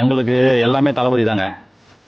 எங்களுக்கு எல்லாமே தளபதி தாங்க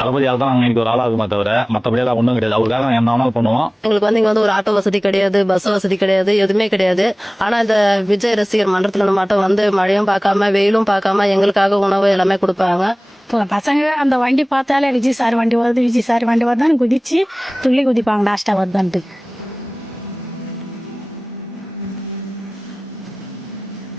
தளபதியால் தான் நாங்கள் ஒரு ஆளாகுமே தவிர மற்றபடியெல்லாம் ஒன்றும் கிடையாது. அவருக்காக நாங்கள் என்ன வேணாலும் பண்ணுவோம். எங்களுக்கு வந்து இங்க வந்து ஒரு ஆட்டோ வசதி கிடையாது பஸ் வசதி கிடையாது எதுவுமே கிடையாது. ஆனா இந்த விஜய் ரசிகர் மன்றத்துல மட்டும் வந்து மழையும் பார்க்காம வெயிலும் பார்க்காம எங்களுக்காக உணவு எல்லாமே கொடுப்பாங்க. இப்போ பசங்க அந்த வண்டி பார்த்தாலே விஜய் சார் வண்டி வருது விஜய் சார் வண்டி வருதான்னு குதிச்சு துள்ளி குதிப்பாங்க லாஸ்டா வருதான்ட்டு.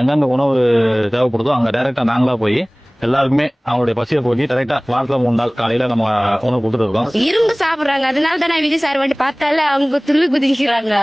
எங்கெங்க உணவு தேவைப்படுதோ அங்கே டைரெக்டாக நாங்களாக போய் எல்லாருக்குமே அவங்களுடைய பசியை போக்கி டைரெக்டாக வாரத்தில் மூணு நாள் காலையில் நம்ம உணவு கொடுத்துட்டு இருக்கோம். இரும்பு சாப்பிடுறாங்க. அதனால தான் நான் விஜய் சார் வண்டி பார்த்தாலே அவங்க துள்ளி குதிக்கிறாங்க.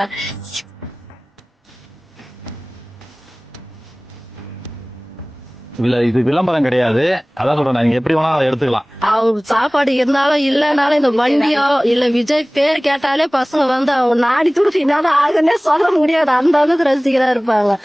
இல்ல இது விளம்பரம் கிடையாது. அதான் சொல்றேன் நீங்க எப்படி வேணாலும் அதை எடுத்துக்கலாம். அவங்க சாப்பாடு இருந்தாலும் இல்லைனாலும் இந்த வண்டியோ இல்ல விஜய் பேர் கேட்டாலே பசங்க வந்து அவங்க நாடி துடுத்து என்னால ஆகுன்னே சொல்ல முடியாது. அந்த அளவுக்கு ரசிகரா இருப்பாங்க.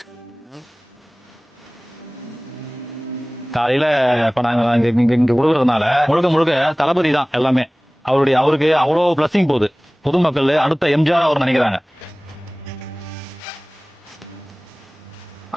காலையில இப்ப நாங்க இங்க இங்க கொடுக்கறதுனால முழுக்க முழுக்க தளபதி தான் எல்லாமே. அவருடைய அவருக்கு அவ்வளோ பிளஸிங் போகுது. பொதுமக்கள் அடுத்த எம்ஜிஆர் அவர் நினைக்கிறாங்க.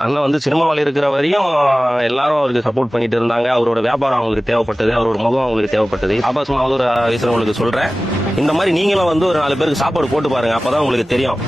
அண்ணன் வந்து சினிமாவில் இருக்கிற வரையும் எல்லாரும் அவருக்கு சப்போர்ட் பண்ணிட்டு இருந்தாங்க. அவரோட வியாபாரம் அவங்களுக்கு தேவைப்பட்டது. அவரோட முகம் அவங்களுக்கு தேவைப்பட்டது. ஆபாசமாக ஒரு விஷயம் உங்களுக்கு சொல்றேன். இந்த மாதிரி நீங்களும் வந்து ஒரு நாலு பேருக்கு சாப்பாடு போட்டு பாருங்க. அப்பதான் உங்களுக்கு தெரியும்.